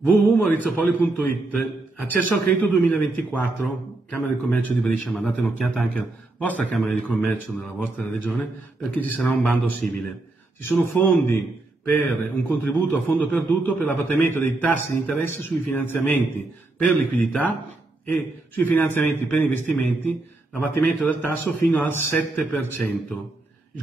www.mauriziopoli.it Accesso al credito 2024, Camera di Commercio di Brescia, ma date un'occhiata anche alla vostra Camera di Commercio nella vostra regione perché ci sarà un bando simile. Ci sono fondi per un contributo a fondo perduto per l'abbattimento dei tassi di interesse sui finanziamenti per liquidità e sui finanziamenti per investimenti, l'abbattimento del tasso fino al 7%. Il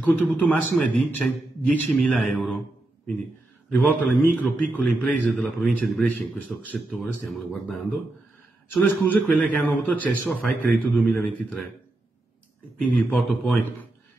contributo massimo è di 10.000 euro. Quindi rivolto alle micro piccole imprese della provincia di Brescia in questo settore, stiamo guardando, sono escluse quelle che hanno avuto accesso a Fai Credito 2023. Quindi vi porto poi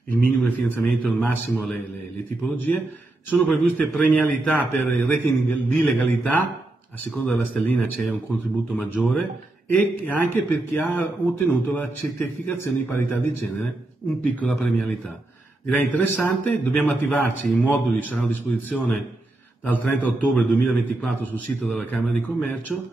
il minimo del finanziamento e il massimo le, le, le tipologie. Sono previste premialità per il rating di legalità, a seconda della stellina c'è un contributo maggiore e anche per chi ha ottenuto la certificazione di parità di genere, un piccola premialità. Direi interessante, dobbiamo attivarci, i moduli saranno a disposizione dal 30 ottobre 2024 sul sito della Camera di Commercio.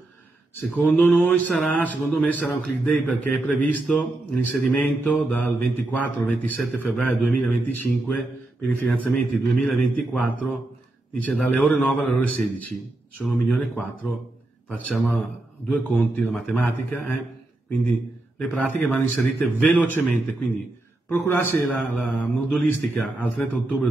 Secondo noi sarà, secondo me sarà un click day perché è previsto l'inserimento dal 24 al 27 febbraio 2025 per i finanziamenti 2024, dice dalle ore 9 alle ore 16, sono 1 milione e 4, facciamo due conti, la matematica, eh? quindi le pratiche vanno inserite velocemente, quindi procurarsi la, la modulistica al 30 ottobre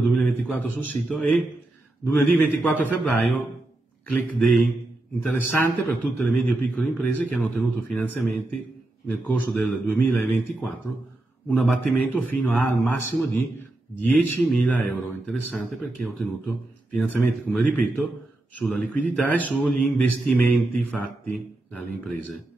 2024 sul sito e Lunedì 24 febbraio, Click Day, interessante per tutte le medie e piccole imprese che hanno ottenuto finanziamenti nel corso del 2024, un abbattimento fino al massimo di 10.000 euro. Interessante perché ha ottenuto finanziamenti, come ripeto, sulla liquidità e sugli investimenti fatti dalle imprese.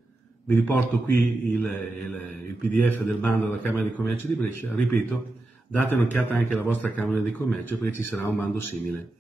Vi riporto qui il, il, il PDF del bando della Camera di Commercio di Brescia. Ripeto, date un'occhiata anche alla vostra Camera di Commercio perché ci sarà un bando simile.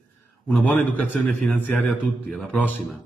Una buona educazione finanziaria a tutti, alla prossima!